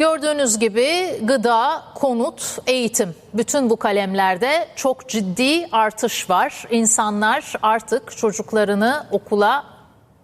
Gördüğünüz gibi gıda, konut, eğitim bütün bu kalemlerde çok ciddi artış var. İnsanlar artık çocuklarını okula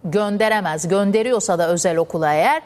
gönderemez. Gönderiyorsa da özel okula eğer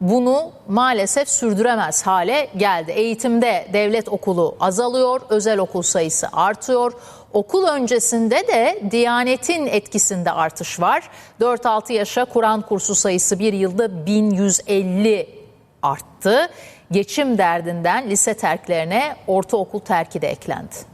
bunu maalesef sürdüremez hale geldi. Eğitimde devlet okulu azalıyor, özel okul sayısı artıyor. Okul öncesinde de Diyanet'in etkisinde artış var. 4-6 yaşa Kur'an kursu sayısı bir yılda 1150 arttı. Geçim derdinden lise terklerine ortaokul terki de eklendi.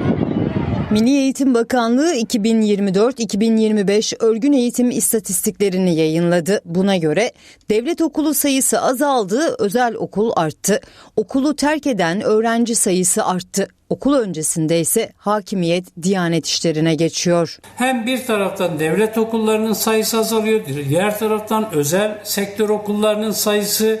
Milli Eğitim Bakanlığı 2024-2025 örgün eğitim istatistiklerini yayınladı. Buna göre devlet okulu sayısı azaldı, özel okul arttı. Okulu terk eden öğrenci sayısı arttı. Okul öncesinde ise hakimiyet Diyanet işlerine geçiyor. Hem bir taraftan devlet okullarının sayısı azalıyor, diğer taraftan özel sektör okullarının sayısı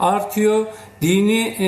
artıyor. Dini e,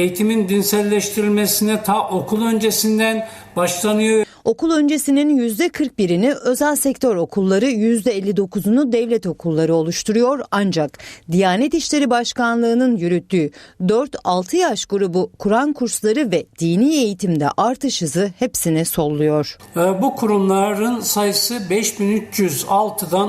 eğitimin dinselleştirilmesine ta okul öncesinden başlanıyor. Okul öncesinin %41'ini özel sektör okulları, %59'unu devlet okulları oluşturuyor. Ancak Diyanet İşleri Başkanlığı'nın yürüttüğü 4-6 yaş grubu Kur'an kursları ve dini eğitimde artış hızı hepsini solluyor. E, bu kurumların sayısı 5306'dan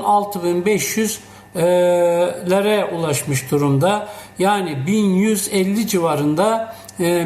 6500 lere ulaşmış durumda. Yani 1150 civarında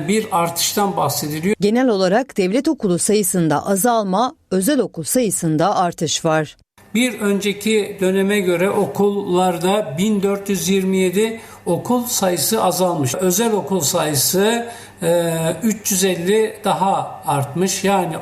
bir artıştan bahsediliyor. Genel olarak devlet okulu sayısında azalma, özel okul sayısında artış var. Bir önceki döneme göre okullarda 1427 okul sayısı azalmış. Özel okul sayısı e, 350 daha artmış. Yani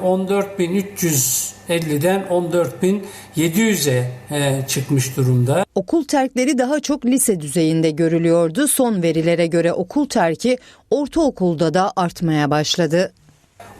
14.350'den 14.700'e e, çıkmış durumda. Okul terkleri daha çok lise düzeyinde görülüyordu. Son verilere göre okul terki ortaokulda da artmaya başladı.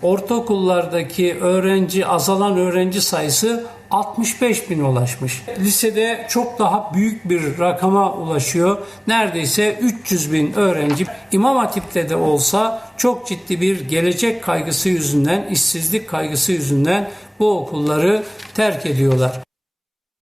Ortaokullardaki öğrenci azalan öğrenci sayısı 65 bin ulaşmış. Lisede çok daha büyük bir rakama ulaşıyor. Neredeyse 300 bin öğrenci İmam Hatip'te de olsa çok ciddi bir gelecek kaygısı yüzünden, işsizlik kaygısı yüzünden bu okulları terk ediyorlar.